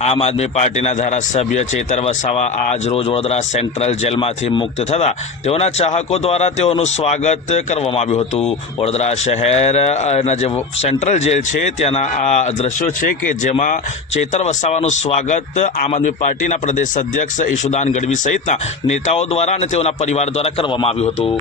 આમ આદમી પાર્ટીના ધારાસભ્ય ચેતર વસાવા આજ રોજ વડોદરા સેન્ટ્રલ જેલમાંથી મુક્ત થતા તેઓના ચાહકો દ્વારા તેઓનું સ્વાગત કરવામાં આવ્યું હતું. વડોદરા શહેરના જે સેન્ટ્રલ જેલ છે, ત્યાંના આ દ્રશ્યો છે કે જેમાં ચેતર વસાવાનું સ્વાગત આમ આદમી પાર્ટીના પ્રદેશ અધ્યક્ષ ઈશુદાન ગઢવી સહિતના નેતાઓ દ્વારા અને તેઓના પરિવાર દ્વારા કરવામાં આવ્યું હતું.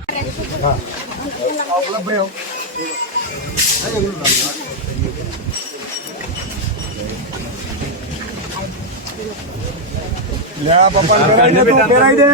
લે આ પપ્પાને પહેરાઈ દે તું, પહેરાઈ દે.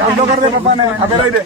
ચાંદો કર દે પપ્પાને. આ પહેરાઈ દે.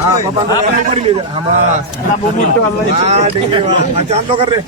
હા પપ્પાને પડી લેજે હા બસ. આ બહુ મોટો અલ્લાહ હા છે વાહ. ચાંદો કર દે.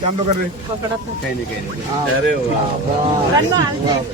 ચાંદો કર દે. કઈ નહીં કઈ નહીં અરે વાહ થઈ ગયું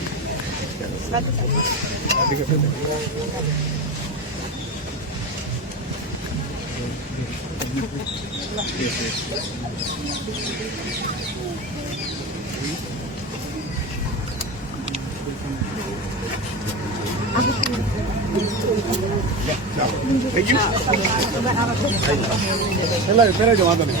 પહેલાં પહેરાઈ દો વાંધો નહીં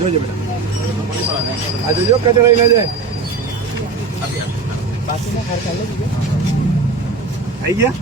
જોજો બેટા આ જોજો કચરાઈ ન જાય ગયા?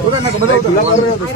ઉતારી નાખો બધા ઉતારી નાખો.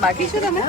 બાકી છે તમે?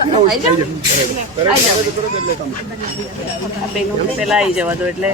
બેનો પેલા આવી જવા દો એટલે.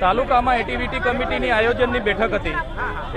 તાલુકામાં એટીવીટી કમિટીની આયોજનની બેઠક હતી.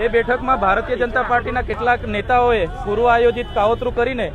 એ બેઠકમાં ભારતીય જનતા પાર્ટીના કેટલાક નેતાઓએ પૂર્વ આયોજિત કાવતરું કરીને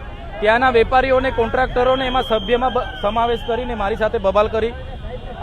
ત્યાંના વેપારીઓને, કોન્ટ્રાક્ટરોને એમાં સભ્યમાં સમાવેશ કરીને મારી સાથે બબાલ કરી.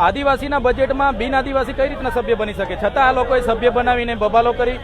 આદિવાસીના બજેટમાં બિન આદિવાસી કઈ રીતના સભ્ય બની શકે? છતાં આ લોકોએ સભ્ય બનાવીને બબાલો કરી.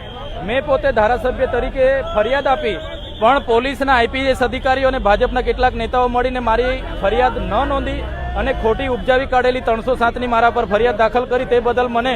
મેં પોતે ધારાસભ્ય તરીકે ફરિયાદ આપી, પણ પોલીસના આઈપીએસ અધિકારીઓ અને ભાજપના કેટલાક નેતાઓ મળીને મારી ફરિયાદ ન નોંધી અને ખોટી ઉપજાવી કાઢેલી ત્રણસો સાતની મારા પર ફરિયાદ દાખલ કરી. તે બદલ મને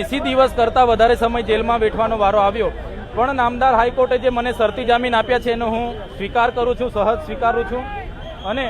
એસી દિવસ કરતાં વધારે સમય જેલમાં બેઠવાનો વારો આવ્યો. પણ નામદાર હાઈકોર્ટે જે મને શરતી જામીન આપ્યા છે એનો હું સ્વીકાર કરું છું, સહજ સ્વીકારું છું. અને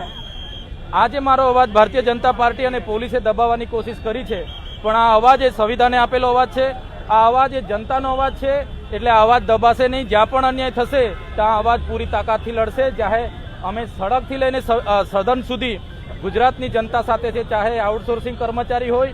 આજે મારો અવાજ ભારતીય જનતા પાર્ટી અને પોલીસે દબાવવાની કોશિશ કરી છે. પણ આ અવાજ એ સંવિધાને આપેલો અવાજ છે. આ અવાજ એ જનતાનો અવાજ છે. એટલે આ અવાજ દબાશે નહીં. જ્યાં પણ અન્યાય થશે, ત્યાં અવાજ પૂરી તાકાતથી લડશે. ચાહે અમે સડકથી લઈને સદન સુધી ગુજરાતની જનતા સાથે છે. ચાહે આઉટસોર્સિંગ કર્મચારી હોય,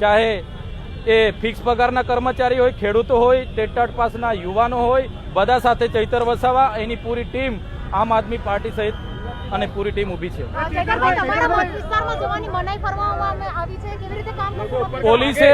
ચાહે એ ફિક્સ પગારના કર્મચારી હોય ખેડૂતો હોય ટેટાટ પાસના યુવાનો હોય બધા સાથે ચૈતર વસાવા એની પૂરી ટીમ આમ આદમી પાર્ટી સહિત અને પૂરી ટીમ ઊભી છે. પોલીસે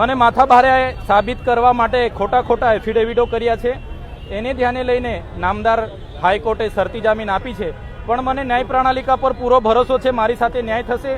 મને માથાભારે સાબિત કરવા માટે ખોટા ખોટા એફિડેવિટો કર્યા છે. એને ધ્યાને લઈને નામદાર હાઈકોર્ટે શરતી જામીન આપી છે. પણ મને ન્યાય પ્રણાલિકા પર પૂરો ભરોસો છે મારી સાથે ન્યાય થશે.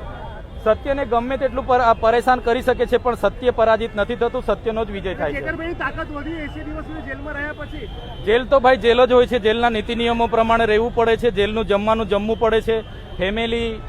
સત્યને ગમે તેટલું પર- પરેશાન કરી શકે છે પણ સત્ય પરાજિત નથી થતું સત્યનો જ વિજય થાય છે. જેલ તો ભાઈ જેલ જ હોય છે જેલના નીતિ નિયમો પ્રમાણે રહેવું પડે છે જેલનું જમવાનું જમવું પડે છે. ફેમિલી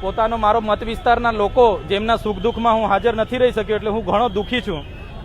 પોતાનો મારો મત વિસ્તારના લોકો જેમના સુખ દુઃખમાં હું હાજર નથી રહી શક્યો એટલે હું ઘણો દુઃખી છું.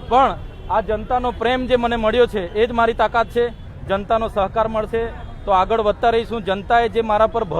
પણ આ જનતાનો પ્રેમ જે મને મળ્યો છે એ જ મારી તાકાત છે. જનતાનો સહકાર મળશે. તો આગળ વધતા રહીશું. જનતાએ જે મારા પર ભરોસો